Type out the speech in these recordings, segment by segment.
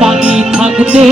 পানি থাকতে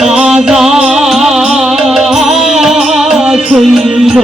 মাজা শৈল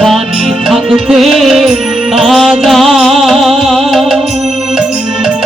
পানি থাকতে তাজা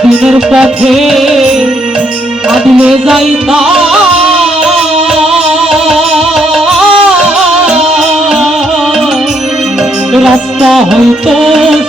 দিনের পথে আদলে যাইতা রাস্তা হইতো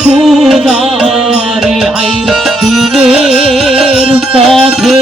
সুদারে আইর দিনের পথে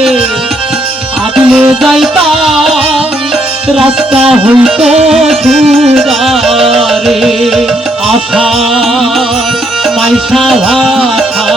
আপনি যাইতা রাস্তা হইতো সুদারে আশার মাইশা ভাষা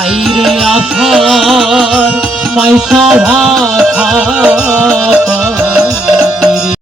আইরে আশার মাইশা ভাষা